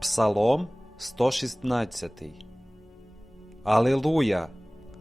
Псалом 116 Алилуя!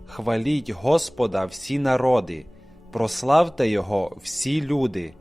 Хваліть Господа всі народи, прославте Його всі люди,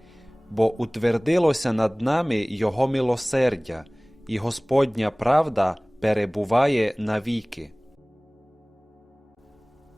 бо утвердилося над нами Його милосердя, і Господня правда перебуває навіки.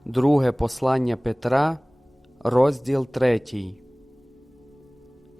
Друге послання Петра, розділ 3.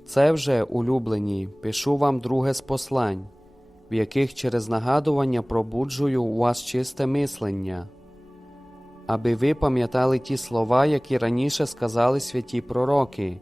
Це вже, улюблені, пишу вам друге з послань, в яких через нагадування пробуджую у вас чисте мислення, аби ви пам'ятали ті слова, які раніше сказали святі пророки,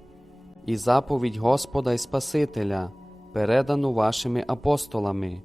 і заповідь Господа і Спасителя, передану вашими апостолами.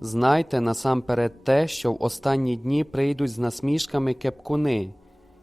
Знайте насамперед те, що в останні дні прийдуть з насмішками кепкуни,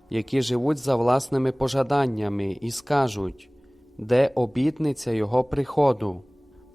які живуть за власними пожаданнями, і скажуть, де обітниця Його приходу.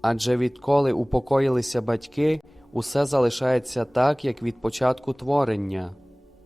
Адже відколи упокоїлися батьки, усе залишається так, як від початку творення.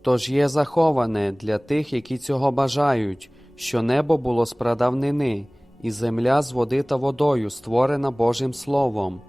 Тож є заховане для тих, які цього бажають, що небо було з прадавнини, і земля з води та водою, створена Божим Словом.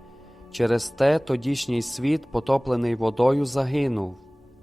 Через те тодішній світ, потоплений водою, загинув,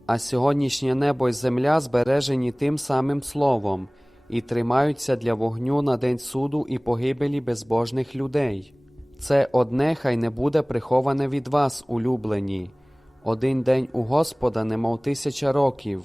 а сьогоднішнє небо й земля збережені тим самим словом і тримаються для вогню на день суду і погибелі безбожних людей. Це одне хай не буде приховане від вас, улюблені. Один день у Господа немов тисяча років,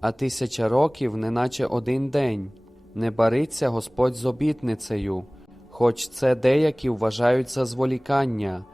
а тисяча років, неначе один день. Не бариться Господь з обітницею, хоч це деякі вважають за зволікання,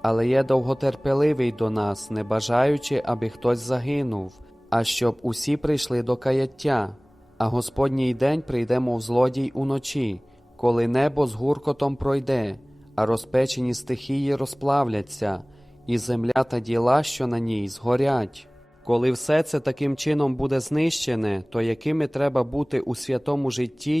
але є довготерпеливий до нас, не бажаючи, аби хтось загинув, а щоб усі прийшли до каяття. А Господній день прийде, мов злодій уночі, коли небо з гуркотом пройде, а розпечені стихії розплавляться, і земля та діла, що на ній, згорять. Коли все це таким чином буде знищене, то якими треба бути у святому житті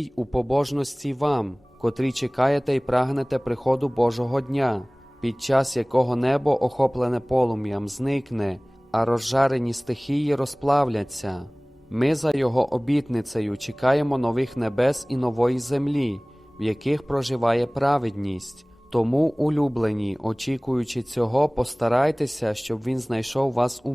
й у побожності вам, котрі чекаєте і прагнете приходу Божого дня, під час якого небо, охоплене полум'ям, зникне, а розжарені стихії розплавляться. Ми за його обітницею чекаємо нових небес і нової землі, в яких проживає праведність. Тому, улюблені, очікуючи цього, постарайтеся, щоб він знайшов вас у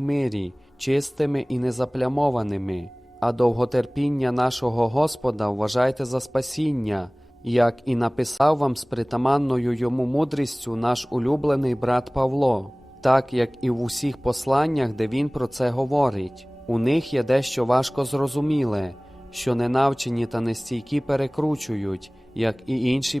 мирі, чистими і незаплямованими, а довготерпіння нашого Господа вважайте за спасіння, як і написав вам з притаманною йому мудрістю наш улюблений брат Павло, так як і в усіх посланнях, де він про це говорить. У них є дещо важко зрозуміле, що ненавчені та нестійкі перекручують, як і інші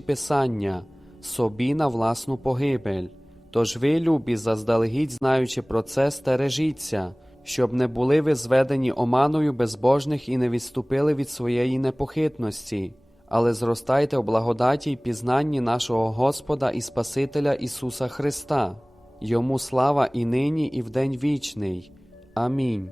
писання, собі на власну погибель. Тож ви, любі, заздалегідь знаючи про це, стережіться, щоб не були ви зведені оманою безбожних і не відступили від своєї непохитності, але зростайте в благодаті й пізнанні нашого Господа і Спасителя Ісуса Христа, йому слава і нині, і в день вічний. Амінь.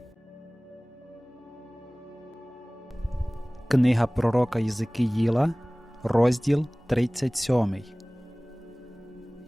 Книга пророка Єзикиїла, розділ 37.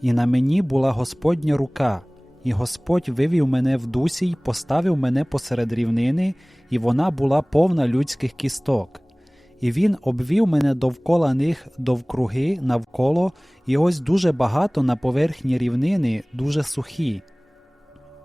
І на мені була Господня рука, і Господь вивів мене в дусі й поставив мене посеред рівнини, і вона була повна людських кісток. І він обвів мене довкола них довкруги навколо, і ось дуже багато на поверхні рівнини, дуже сухі.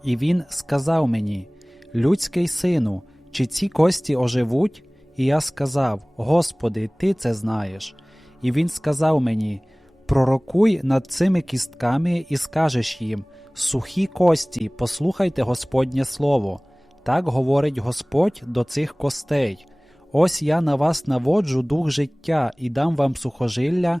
І він сказав мені: Людський сину, чи ці кості оживуть? І я сказав: Господи, ти це знаєш. І він сказав мені: Пророкуй над цими кістками і скажеш їм: Сухі кості, послухайте Господнє слово. Так говорить Господь до цих костей. Ось я на вас наводжу дух життя, і дам вам сухожилля,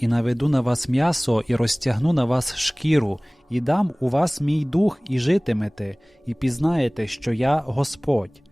і наведу на вас м'ясо, і розтягну на вас шкіру, і дам у вас мій дух, і житимете, і пізнаєте, що я Господь.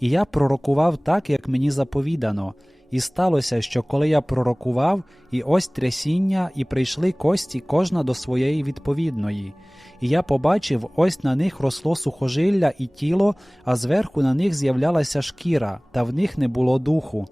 І я пророкував так, як мені заповідано. І сталося, що коли я пророкував, і ось трясіння, і прийшли кості кожна до своєї відповідної. І я побачив, ось на них росло сухожилля і тіло, а зверху на них з'являлася шкіра, та в них не було духу.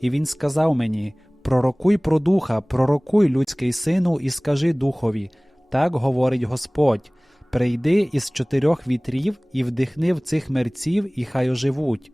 І він сказав мені: Пророкуй про духа, пророкуй людський сину, і скажи духові. Так говорить Господь. Прийди із чотирьох вітрів і вдихни в цих мерців, і хай оживуть.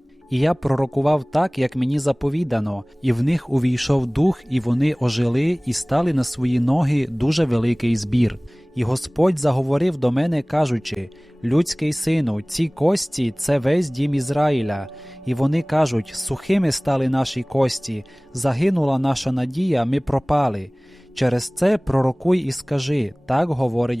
І я пророкував так, як мені заповідано, і в них увійшов дух, і вони ожили, і стали на свої ноги дуже великий збір. І Господь заговорив до мене, кажучи: Людський сину, ці кості це весь дім Ізраїля. І вони кажуть: сухими стали наші кості, загинула наша надія, ми пропали. Через це пророкуй і скажи: так говорить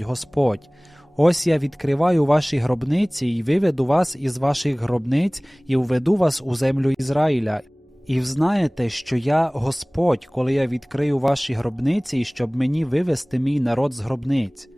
Господь. Ось я відкриваю ваші гробниці і виведу вас із ваших гробниць і введу вас у землю Ізраїля. І взнаєте, що я Господь, коли я відкрию ваші гробниці, щоб мені вивести мій народ з гробниць.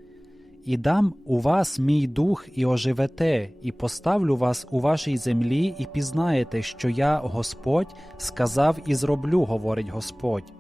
І дам у вас мій дух і оживете, і поставлю вас у вашій землі, і пізнаєте, що я Господь сказав і зроблю, говорить Господь.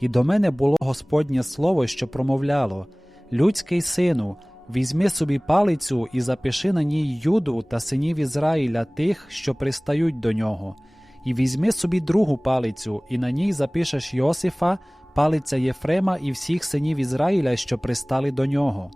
І до мене було Господнє слово, що промовляло: Людський сину, візьми собі палицю і запиши на ній Юду та синів Ізраїля тих, що пристають до нього. І візьми собі другу палицю, і на ній запишеш Йосифа, палиця Єфрема і всіх синів Ізраїля, що пристали до нього.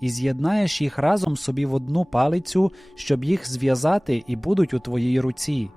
І з'єднаєш їх разом собі в одну палицю, щоб їх зв'язати, і будуть у твоїй руці.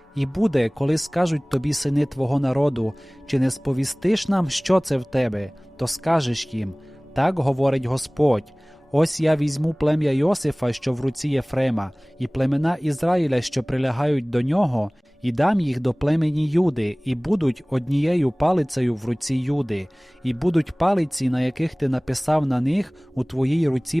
І буде, коли скажуть тобі сини твого народу, чи не сповістиш нам, що це в тебе, то скажеш їм так говорить Господь. Ось я візьму плем'я Йосифа, що в руці Єфрема, і племена Ізраїля, що прилягають до нього, і дам їх до племені Юди, і будуть однією палицею в руці Юди, і будуть палиці, на яких ти написав на них у твоїй руці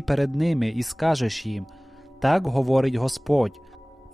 перед ними, і скажеш їм так говорить Господь.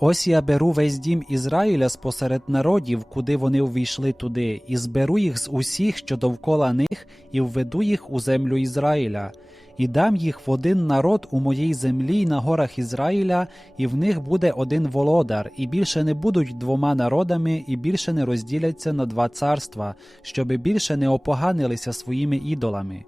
Ось я беру весь дім Ізраїля спосеред народів, куди вони увійшли туди, і зберу їх з усіх, що довкола них, і введу їх у землю Ізраїля, і дам їх в один народ у моїй землі й на горах Ізраїля, і в них буде один володар, і більше не будуть двома народами, і більше не розділяться на два царства, щоби більше не опоганилися своїми ідолами.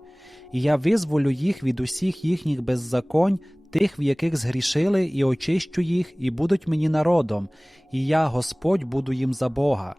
І я визволю їх від усіх їхніх беззаконь, тих, в яких згрішили, і очищу їх, і будуть мені народом, і я, Господь, буду їм за Бога.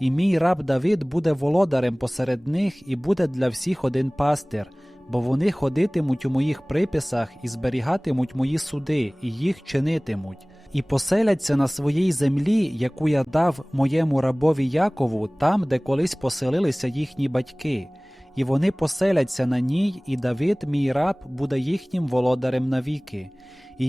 І мій раб Давид буде володарем посеред них, і буде для всіх один пастир, бо вони ходитимуть у моїх приписах і зберігатимуть мої суди, і їх чинитимуть, і поселяться на своїй землі, яку я дав моєму рабові Якову, там, де колись поселилися їхні батьки і вони поселяться на ній, і Давид, мій раб, буде їхнім володарем навіки. І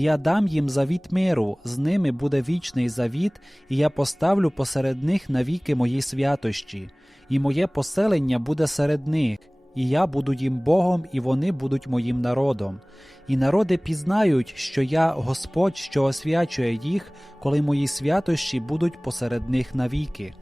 я дам їм завіт миру, з ними буде вічний завіт, і я поставлю посеред них навіки мої святощі, і моє поселення буде серед них, і я буду їм Богом, і вони будуть моїм народом. І народи пізнають, що я Господь, що освячує їх, коли мої святощі будуть посеред них навіки.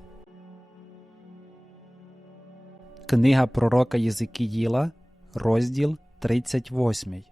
Книга пророка Єзикіїла, розділ 38.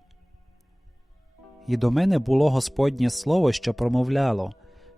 І до мене було Господнє слово, що промовляло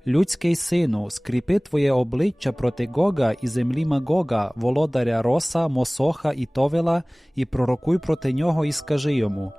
Людський сину, скріпи твоє обличчя проти Гога і землі Магога, володаря Роса, Мосоха і Товела, і пророкуй проти нього, і скажи йому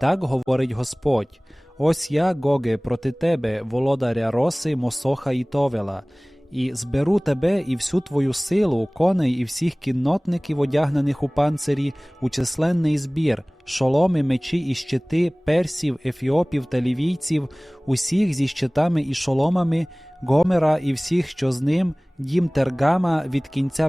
Так говорить Господь. Ось я, Гоге, проти тебе, володаря Роси, Мосоха і Товела, і зберу тебе і всю твою силу, коней і всіх кіннотників, одягнених у панцирі, у численний збір, шоломи, мечі і щити, персів, ефіопів та лівійців, усіх зі щитами і шоломами, Гомера і всіх, що з ним, дім Тергама від кінця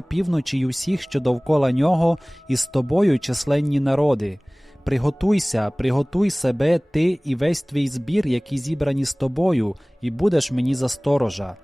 півночі, і усіх, що довкола нього, і з тобою численні народи. Приготуйся, приготуй себе, ти і весь твій збір, які зібрані з тобою, і будеш мені за сторожа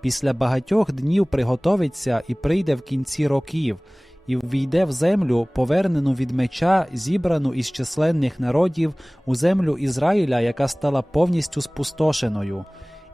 після багатьох днів приготовиться і прийде в кінці років, і ввійде в землю, повернену від меча, зібрану із численних народів, у землю Ізраїля, яка стала повністю спустошеною.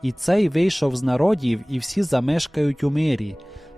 І цей вийшов з народів, і всі замешкають у мирі.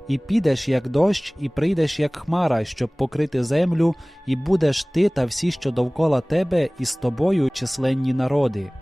І підеш, як дощ, і прийдеш, як хмара, щоб покрити землю, і будеш ти та всі, що довкола тебе, і з тобою численні народи.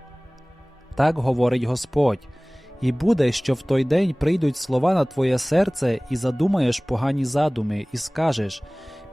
Так говорить Господь. І буде, що в той день прийдуть слова на твоє серце, і задумаєш погані задуми, і скажеш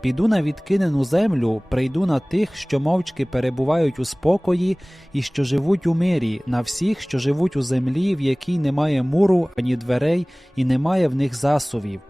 Піду на відкинену землю, прийду на тих, що мовчки перебувають у спокої, і що живуть у мирі, на всіх, що живуть у землі, в якій немає муру, ані дверей, і немає в них засувів.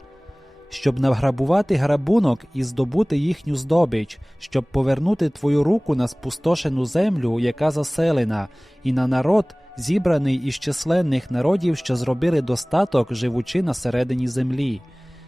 Щоб награбувати грабунок і здобути їхню здобич, щоб повернути твою руку на спустошену землю, яка заселена, і на народ, зібраний із численних народів, що зробили достаток, живучи на середині землі.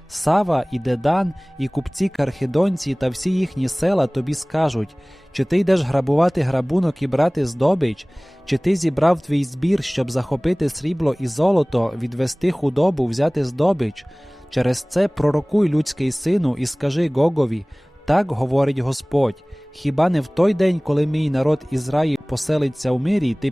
Сава і Дедан, і купці Кархидонці та всі їхні села тобі скажуть, чи ти йдеш грабувати грабунок і брати здобич, чи ти зібрав твій збір, щоб захопити срібло і золото, відвести худобу, взяти здобич. Через це пророкуй людський сину і скажи Гогові, так говорить Господь. Хіба не в той день, коли мій народ Ізраїль поселиться в мирі, ти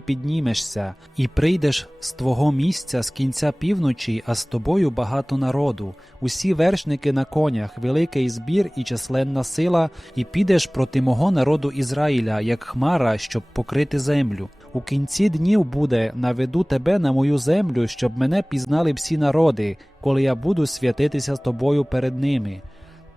піднімешся, і прийдеш з твого місця з кінця півночі, а з тобою багато народу, усі вершники на конях, великий збір і численна сила, і підеш проти мого народу Ізраїля, як хмара, щоб покрити землю. У кінці днів буде наведу тебе на мою землю, щоб мене пізнали всі народи, коли я буду святитися з тобою перед ними.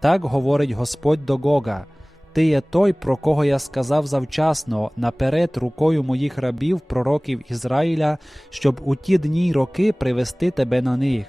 Так говорить Господь до Гога. Ти є той, про кого я сказав завчасно, наперед рукою моїх рабів, пророків Ізраїля, щоб у ті дні й роки привести тебе на них.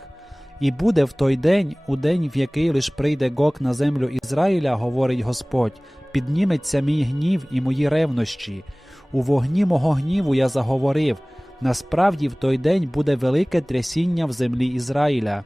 І буде в той день, у день, в який лиш прийде Гог на землю Ізраїля, говорить Господь, підніметься мій гнів і мої ревнощі. У вогні мого гніву я заговорив. Насправді в той день буде велике трясіння в землі Ізраїля.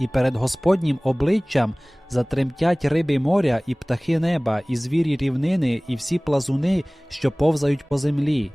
І перед Господнім обличчям затремтять риби моря, і птахи неба, і звірі рівнини, і всі плазуни, що повзають по землі,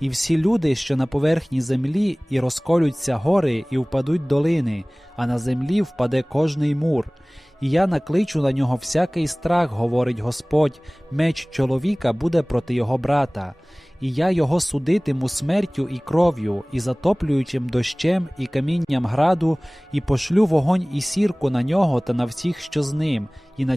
і всі люди, що на поверхні землі, і розколються гори, і впадуть долини, а на землі впаде кожний мур. І я накличу на нього всякий страх, говорить Господь, меч чоловіка буде проти його брата. І я його судитиму смертю і кров'ю, і затоплюючим дощем, і камінням граду, і пошлю вогонь і сірку на нього та на всіх, що з ним, і на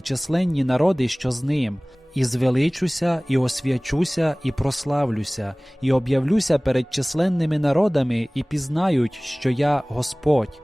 численні народи, що з ним. І звеличуся, і освячуся, і прославлюся, і об'явлюся перед численними народами, і пізнають, що я Господь.